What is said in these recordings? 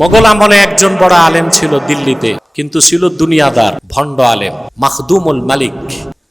মোগল আমলে একজন বড় আলেম ছিল দিল্লিতে, কিন্তু ছিল দুনিয়াদার, ভণ্ড আলেম মাহদুমুল মালিক।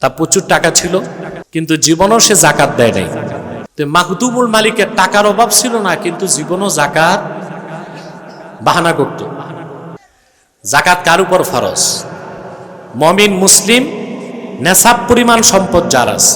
তা প্রচুর টাকা ছিল, কিন্তু জীবনও সে জাকাত দেয় নাই। মাহদুমুল মালিকের টাকার অভাব ছিল না, কিন্তু জীবনও জাকাত বাহানা করত। জাকাত কার উপর ফরজ? মমিন, মুসলিম, নেশাব পরিমাণ সম্পদ যার আছে।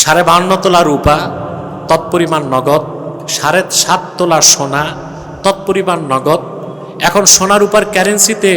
সাড়ে বান্ন তোলা রূপা, তৎপরিমাণ নগদ, সাড়ে সাত তোলা সোনা তৎপরিমাণ নগদ, এখন সোনা রূপার ক্যারেন্সিতে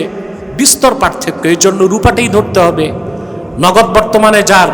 বিস্তর পার্থক্য, এই জন্য রূপাটাই ধরতে হবে। নগদ বর্তমানে যার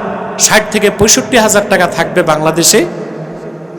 ষাট থেকে পঁয়ষট্টি হাজার টাকা থাকবে বাংলাদেশে,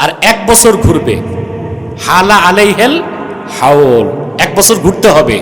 আর এক বছর ঘুরবে। হালা আলাই হেল হাওল, এক বছর ঘুরতে হবে।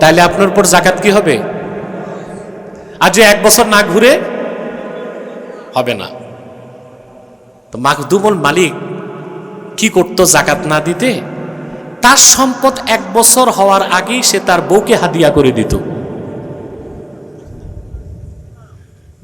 তাহলে আপনার উপর জাকাত কি হবে? আর যে এক বছর না ঘুরে, হবে না। তো মাকদুমুল মালিক কি করতো জাকাত না দিতে? তার সম্পদ এক বছর হওয়ার আগেই সে তার বউকে হাদিয়া করে দিত।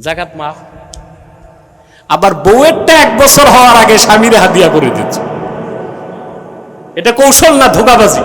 জাকাত মাফ। আবার বউয়েরটা এক বছর হওয়ার আগে স্বামীরে হাদিয়া করে দিত। এটা কৌশল না ধোকাবাজি?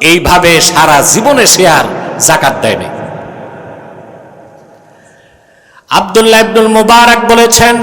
এইভাবে সারা জীবনে সে আর জাকাত দেয়নি আব্দুল্লাহ ইবনুল মুবারক বলেছেন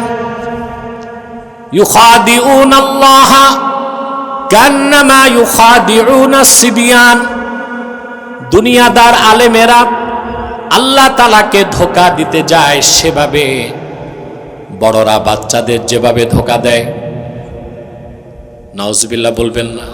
ইউখাদিউন আল্লাহ সিবিয়ান। দুনিয়াদার আলেমেরা আল্লাহ তালাকে ধোকা দিতে যায় সেভাবে। বড়রা বাচ্চাদের যেভাবে ধোকা দেয়। নওজবিল্লাহ বলবেন না।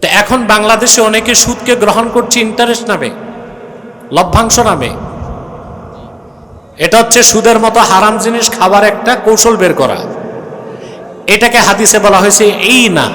তো এখন বাংলাদেশে অনেকে সুদকে গ্রহণ করছে ইন্টারেস্ট নামে, লভ্যাংশ নামে। এটা হচ্ছে সুদের মতো হারাম জিনিস খাবার একটা কৌশল বের করা। এটাকে হাদিসে বলা হয়েছে এই না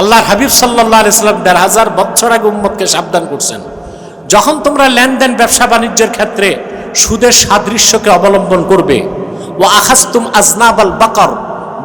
আল্লাহর হাবিব আলাইহি সাল্লাম দেড় হাজার বছর আগে উম্মতকে সাবধান করছেন। যখন তোমরা লেনদেন, ব্যবসা বাণিজ্যের ক্ষেত্রে সুদের সাদৃশ্যকে অবলম্বন করবে ও আখাস্তুম আজনাবাল বাকর,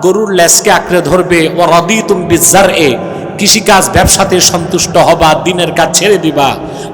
গরুর লেজকে আঁকড়ে ধরবে ও রদিতুম বিজার এ কৃষিকাজ ব্যবসাতে সন্তুষ্ট হবা, দিনের কাজ ছেড়ে দিবা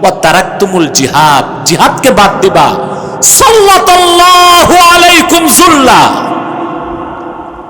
ও তারাক্তুমুল জিহাদ, জিহাদকে বাদ দিবা সুল্লাহ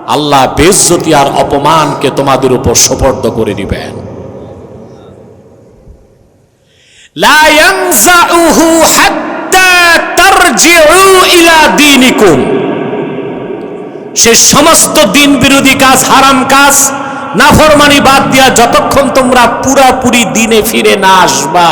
আল্লাহ বেজ্জতি আর অপমানকে তোমাদের উপর সোপর্দ করে দিবেন। সে সমস্ত দিন বিরোধী কাজ, হারাম কাজ, নাফরমানি বাদ দিয়া যতক্ষণ তোমরা পুরাপুরি দিনে ফিরে না আসবা।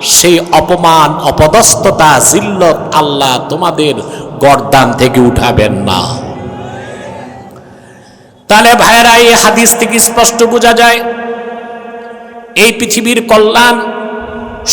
সেই অপমান, অপদস্থতা, জিল্লত আল্লাহ তোমাদের গর্দান থেকে উঠাবেন না। তাহলে ভাইরা এই হাদিস থেকে স্পষ্ট বোঝা যায়, এই পৃথিবীর কল্যাণ,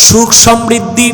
সুখ সমৃদ্ধি,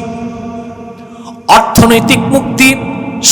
অর্থনৈতিক মুক্তি,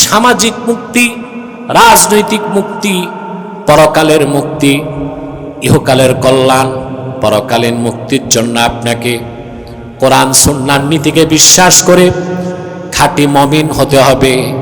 সামাজিক মুক্তি, রাজনৈতিক মুক্তি, পরকালের মুক্তি, ইহকালের কল্যাণ, পরকালীন মুক্তির জন্য আপনাকে কোরআন সুন্নার নীতিকে বিশ্বাস করে খাঁটি মমিন হতে হবে।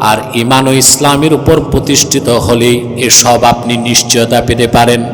আর ইমান ও ইসলামের উপর প্রতিষ্ঠিত হলেই এসব আপনি নিশ্চয়তা পেতে পারেন।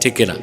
ঠিক কিনা?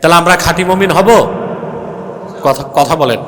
তাহলে আমরা খাঁটি মমিন হব? কথা কথা বলেন।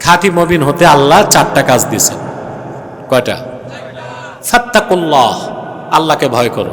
খাঁটি মমিন হতে আল্লাহ চারটা কাজ দিয়েছেন। কয়টা? ফাত্তাকুল্লাহ, আল্লাহকে ভয় করো।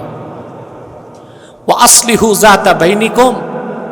ও আসলিহু জাতা বাইনিকুম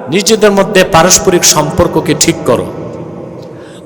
নিজেদের মধ্যে পারস্পরিক সম্পর্ককে ঠিক করো।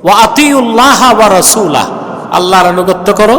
ও আতিউল্লাহ ওয়া রাসূলাহ, আল্লাহর আনুগত্য করো।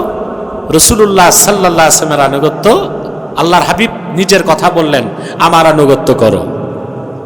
রসুল্লাহ সাল্লাহ আসলামের আনুগত্য, আল্লাহর হাবিব নিজের কথা বললেন, আমার আনুগত্য করো।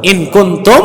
ইনকুন্তম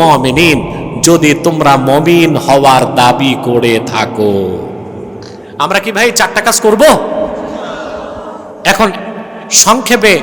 মমিনিন, যদি তোমরা মমিন হওয়ার দাবি করে থাকো। আমরা কি ভাই চারটা কাজ করব? এখন সংক্ষেপে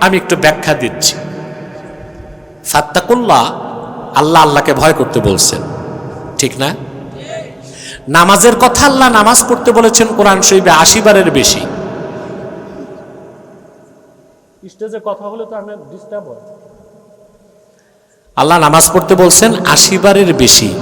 আমি একটু ব্যাখ্যা দিচ্ছি। ফাত্তাকুল্লাহ আল্লাহ আল্লাহকে ভয় করতে বলছেন। ঠিক না? নামাজের কথা আল্লাহ নামাজ পড়তে বলেছেন কোরআন শরীফে আশি বারের বেশি। স্টেজে কথা হলে তো আমি ডিস্টার্ব হয়। আল্লাহ নামাজ পড়তে বলছেন আশি বারের বেশি।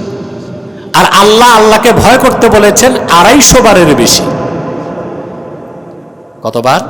আর আল্লাহ আল্লাহকে ভয় করতে বলেছেন আড়াইশো বারের বেশি। কতবার?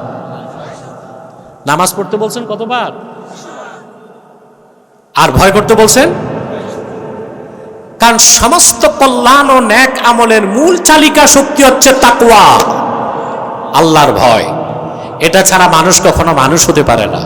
নামাজ পড়তে বলছেন কতবার? আর ভয় করতে বলছেন? কারণ সমস্ত কল্যাণ ও ন্যাক আমলের মূল চালিকা শক্তি হচ্ছে তাকুয়া আল্লাহর ভয়। এটা ছাড়া মানুষ কখনো মানুষ হতে পারে না।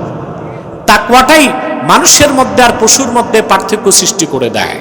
তাকওয়াটাই মানুষের মধ্যে আর পশুর মধ্যে পার্থক্য সৃষ্টি করে দেয়।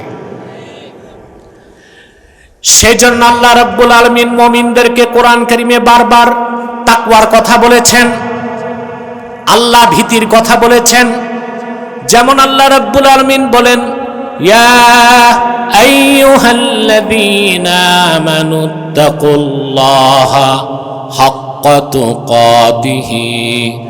সেই জন্য আল্লাহ রব্বুল আলমিন মমিনদেরকে কোরআন করিমে বারবার তাকওয়ার কথা বলেছেন, আল্লাহ ভীতির কথা বলেছেন যেমন আল্লাহ রব্বুল আলমিন বলেন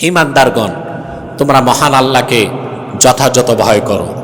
হিমানদারগণ তোমরা মহান আল্লাহকে যথাযথ ভয় করো।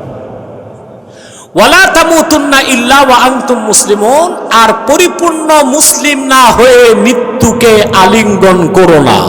ওয়ালা তামুতুন্না ইল্লা ওয়া আনতুম মুসলিমুন, আর পরিপূর্ণ মুসলিম না হয়ে মৃত্যুকে আলিঙ্গন করো না।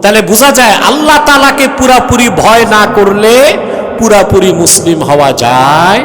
তাহলে বোঝা যায়, আল্লাহ তালাকে পুরাপুরি ভয় না করলে পুরাপুরি মুসলিম হওয়া যায়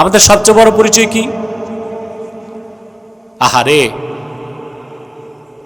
আমাদের সবচেয়ে বড় পরিচয় কি? আহারে,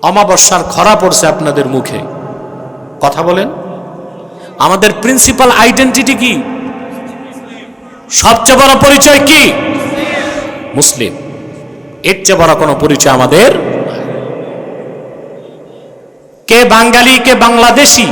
অমাবস্যার খরা পড়ছে আপনাদের মুখে। কথা বলেন। আমাদের প্রিন্সিপাল আইডেন্টিটি কি? সবচেয়ে বড় পরিচয় কি? মুসলিম। এর চেয়ে বড় কোনো পরিচয় আমাদের কে বাঙালি, কে বাংলাদেশি,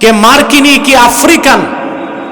কে মার্কিনি, কি আফ্রিকান,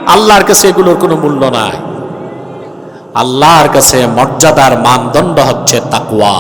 আল্লাহর কাছে এগুলোর কোনো মূল্য নাই। আল্লাহর কাছে মর্যাদার মানদণ্ড হচ্ছে তাকুয়া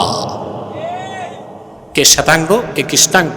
কে শ্বেতাঙ্গ, কে কৃষ্ণাঙ্গ,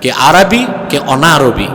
কে আরবি, কে অনারবি,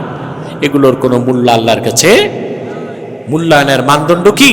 এগুলোর কোনো মূল্য আল্লাহর কাছে মূল্যায়নের মানদণ্ড কি?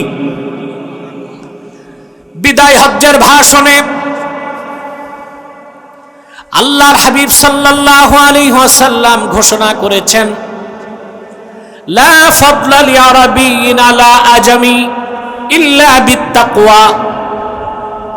বিদায় হজ্জের ভাষণে আল্লাহর হাবিব সাল্লাল্লাহু আলাইহি ওয়াসাল্লাম ঘোষণা করেছেন আলা আজামি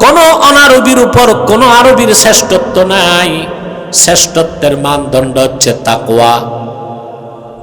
কোন অনারবির উপর কোন আরবির শ্রেষ্ঠত্ব নাই। শ্রেষ্ঠত্বের মানদণ্ড হচ্ছে তাকওয়া।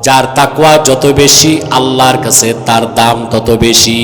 যার তাকওয়া যত বেশি আল্লাহর কাছে তার দাম তত বেশি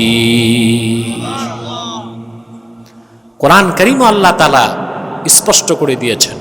কোরআন করিম আল্লাহ তালা স্পষ্ট করে দিয়েছেন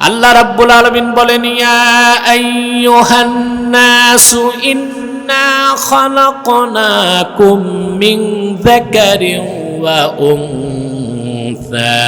আল্লাহ রাব্বুল আলামিন বলেন ইয়া আইয়ুহান নাসু ইন্না খালাকনাকুম মিন যাকারিন ওয়া উনসা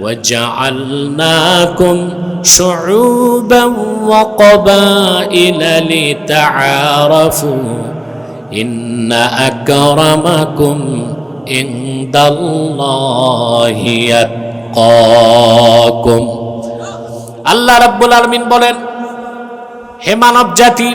وجعلناكم شعوبا وقبائل لتعارفوا إن أكرمكم عند الله يتقاكم আল্লাহ রাব্বুল আলমিন বলেন হে মানব জাতি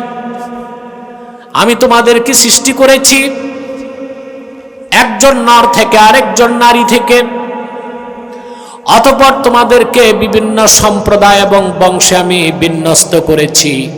আমি তোমাদেরকে সৃষ্টি করেছি একজন নর থেকে আরেকজন নারী থেকে অতপর তোমাদেরকে বিভিন্ন সম্প্রদায় এবং বংশে আমি বিন্যস্ত করেছি।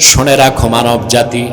শুনে রাখো, মানব জাতি,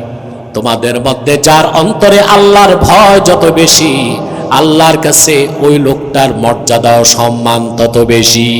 তোমাদের মধ্যে যার অন্তরে আল্লাহর ভয় যত বেশি, আল্লাহর কাছে ওই লোকটার মর্যাদা ও সম্মান তত বেশি।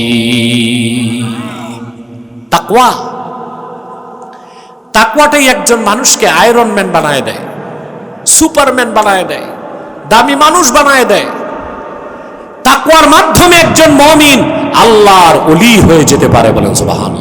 তাকওয়া। তাকওয়াটাই একজন মানুষকে আয়রন ম্যান বানায় দেয় সুপারম্যান বানায় দেয়, দামি মানুষ বানায় দেয়। তাকওয়ার মাধ্যমে একজন মমিন আল্লাহর অলি হয়ে যেতে পারে বলেন সুবাহান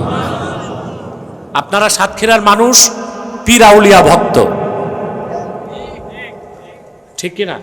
আপনারা সাতক্ষীরার মানুষ পীর আউলিয়া ভক্ত। ঠিক কিনা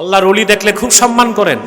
আল্লাহর অলি দেখলে খুব সম্মান করেন।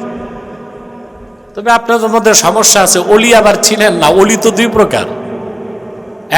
তবে আপনাদের মধ্যে সমস্যা আছে অলি আবার ছিলেন না অলি তো দুই প্রকার।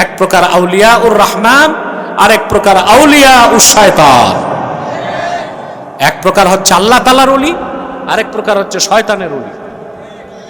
এক প্রকার আউলিয়া উর রহমান আর এক প্রকার আউলিয়া উর শয়তান। এক প্রকার হচ্ছে আল্লাহ তালার অলি আরেক প্রকার হচ্ছে শয়তানের অলি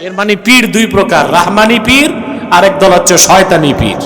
এর মানে পীর দুই প্রকার, রাহমানি পীর, আরেক দল হচ্ছে শয়তানি পীর।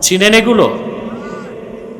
চিনেন এগুলো?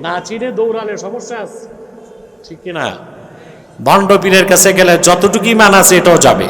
না চিনে দৌড়ালে সমস্যা আছে। ঠিক কিনা? ভণ্ড পীরের কাছে গেলে যতটুকু ইমান আছে এটাও যাবে।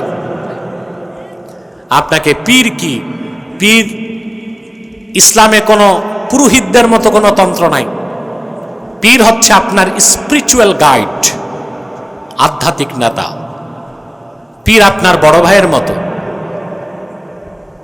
আপনাকে পীর কি? পীর ইসলামে কোনো পুরোহিতদের মতো কোনো তন্ত্র নাই। পীর হচ্ছে আপনার স্পিরিচুয়াল গাইড আধ্যাত্মিক নেতা। পীর আপনার বড় ভাইয়ের মতো।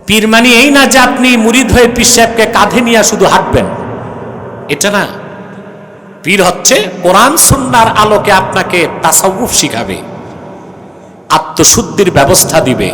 পীর মানে এই না যে আপনি মুরিদ হয়ে পীর সাহেবকে কাঁধে নিয়ে শুধু হাঁটবেন। এটা না। পীর হচ্ছে কোরআন সুন্নার আলোকে আপনাকে তাসাউফ শিখাবে। আত্মশুদ্ধির ব্যবস্থা দিবে।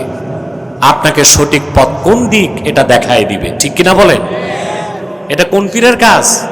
আপনাকে সঠিক পথ কোন দিক এটা দেখায় দিবে। ঠিক কিনা বলেন? এটা কোন পীরের কাজ?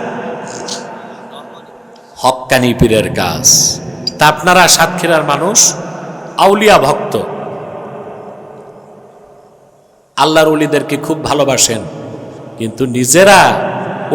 হক্কানি পীরের কাজ। তা আপনারা সাতক্ষীরার মানুষ, আউলিয়া ভক্ত। আল্লাহর অলিদেরকে খুব ভালোবাসেন, কিন্তু নিজেরা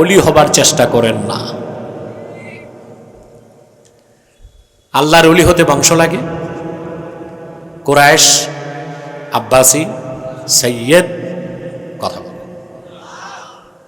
অলি হবার চেষ্টা করেন না। আল্লাহর অলি হতে বংশ লাগে? কোরআশ আব্বাসি, সৈয়দ, কথা বলে।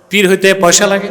পীর হইতে পয়সা লাগে?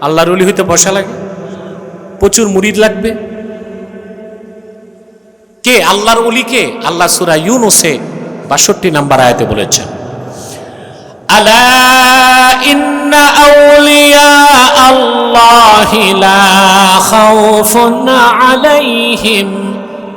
আল্লাহর অলি হইতে পয়সা লাগে? প্রচুর মুরিদ লাগবে? কে? আল্লাহর অলি কে? আল্লাহ সুরা ইউনুসে বাষট্টি নাম্বার আয়াতে বলেছেন, আলা ইন্না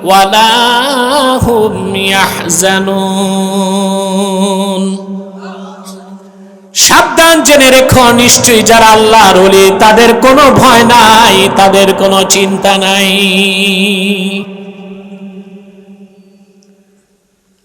ওয়ালা সাবধান জেনে রেখো, নিশ্চয়ই যারা আল্লাহর অলি তাদের কোনো ভয় নাই, তাদের কোনো চিন্তা নাই।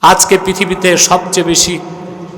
আজকে পৃথিবীতে সবচেয়ে বেশি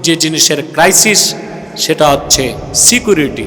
যে জিনিসের ক্রাইসিস সেটা হচ্ছে সিকিউরিটি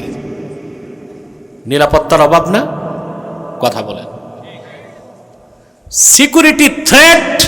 নিরাপত্তার অভাব না? কথা বলেন। সিকিউরিটি থ্রেট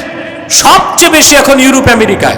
সবচেয়ে বেশি এখন ইউরোপ, আমেরিকায়।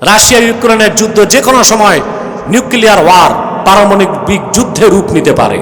রাশিয়া, ইউক্রেনের যুদ্ধ যে কোনো সময় নিউক্লিয়ার ওয়ার পারমাণবিক যুদ্ধে রূপ নিতে পারে।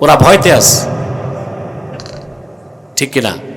ওরা ভয়তে আছে। ঠিক কিনা?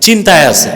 চিন্তায় আছে।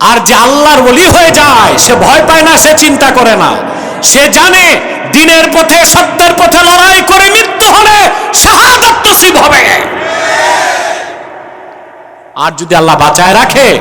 আর যে আল্লাহর বলি হয়ে যায়, সে ভয় পায় না, সে চিন্তা করে না। সে জানে দিনের পথে, সত্যের পথে লড়াই করে মৃত্যু হলে হবে। আর যদি আল্লাহ বাঁচায় রাখে,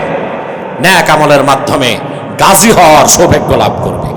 ন্যাক আমলের মাধ্যমে গাজী হওয়ার সৌভাগ্য লাভ করবে।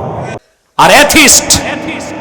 আর অ্যাথিস্ট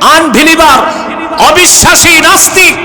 আনভিলিভার অবিশ্বাসী, নাস্তিক,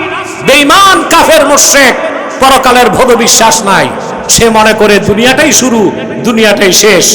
বেঈমান, কাফের, মুশরিক, পরকালের ভোগ বিশ্বাস নাই। সে মনে করে দুনিয়াটাই শুরু, দুনিয়াটাই শেষ।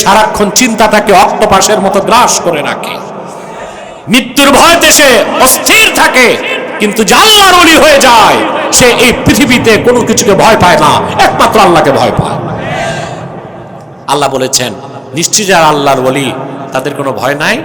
সারাক্ষণ চিন্তা তাকে অক্টোপাসের মতো গ্রাস করে রাখে। মৃত্যুর ভয়তে সে অস্থির থাকে, কিন্তু যে আল্লাহর ওলি হয়ে যায়, সে এই পৃথিবীতে কোনো কিছুকে ভয় পায় না, একমাত্র আল্লাহকে ভয় পায়। আল্লাহ বলেছেন নিশ্চয় যারা আল্লাহর বলি তাদের কোনো ভয় নাই,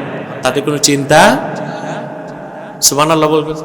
তাদের কোনো চিন্তা সুমান আল্লাহ বলবেন?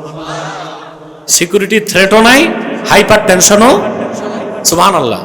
সিকিউরিটি থ্রেটও নাই, হাইপার টেনশনও সুমান আল্লাহ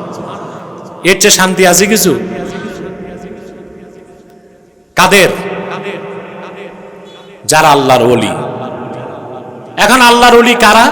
এর চেয়ে শান্তি আছে কিছু কাদের যারা আল্লাহর ওলি এখন আল্লাহর ওলি কারা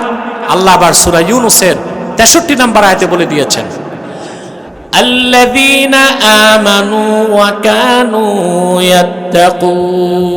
আল্লাহ আবার সুরা ইউনুসের তেষট্টি নাম্বার আয়তে বলে দিয়েছেন الذين آمنوا وكانوا يتقون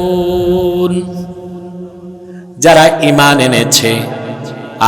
যারা ইমান এনেছে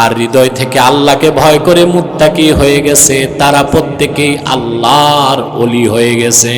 আর হৃদয় থেকে আল্লাহকে ভয় করে মুত্তাকি হয়ে গেছে, তারা প্রত্যেকেই আল্লাহর অলি হয়ে গেছে।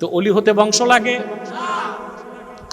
তো অলি হতে বংশ লাগে,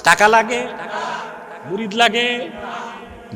টাকা লাগে, মুরিদ লাগে,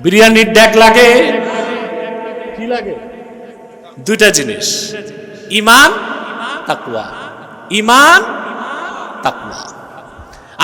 বিরিয়ানির ড্যাক লাগে, কি লাগে? দুইটা জিনিস, ইমান তাকুয়া ইমান তাকুয়া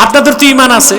আপনাদের তো ইমান আছে।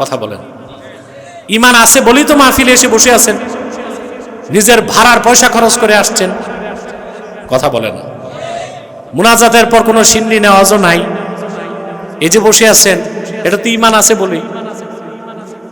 কথা বলেন। ইমান আছে বলেই তো মাহফিলে এসে বসে আছেন। নিজের ভাড়ার পয়সা খরচ করে আসছেন। কথা বলেন। মুনাজাতের পর কোনো সিন্নি নেওয়াজও নাই। এই যে বসে আছেন, এটা তো ইমান আছে বলেই।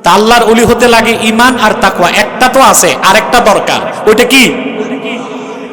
তা আল্লাহর অলি হতে লাগে ইমান আর তাকুয়া একটা তো আছে আর একটা দরকার। ওইটা কি?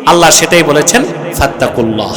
আল্লাহ সেটাই বলেছেন, ফাত্তাকুল্লাহ।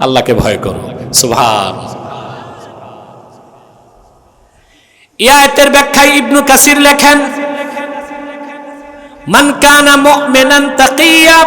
আল্লাহকে ভয় করো। সুভান ইয়াতের ব্যাখ্যায় ইবনু কাসির লেখেন, মান কানা মুমিনান তাকিয়া,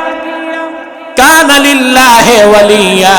কানা লিল্লাহি ওয়ালিয়া।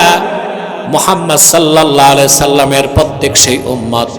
মুহাম্মদ সাল্লাল্লাহু আলাইহি সাল্লামের প্রত্যেক সেই উম্মত,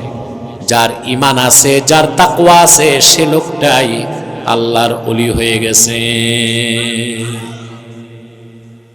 যার ইমান আছে, যার তাকওয়া আছে, সে লোকটাই আল্লাহর ওলি হয়ে গেছে।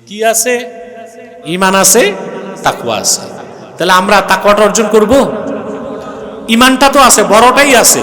কি আছে? ইমান আছে, তাকওয়া আছে। তাহলে আমরা তাকওয়াটা অর্জন করব? ইমানটা তো আছে, বড়টাই আছে।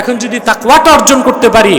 এখন যদি তাকওয়াটা অর্জন করতে পারি,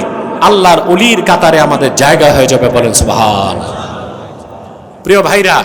আল্লাহর অলির কাতারে আমাদের জায়গা হয়ে যাবে বলেন সুহান প্রিয় ভাইরা,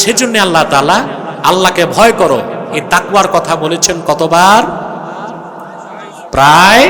সেজন্য আল্লাহ তালা আল্লাহকে ভয় করো। এই তাকুয়ার কথা বলেছেন কতবার? প্রায়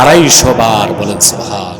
আড়াইশো বার বলেন সুবহান।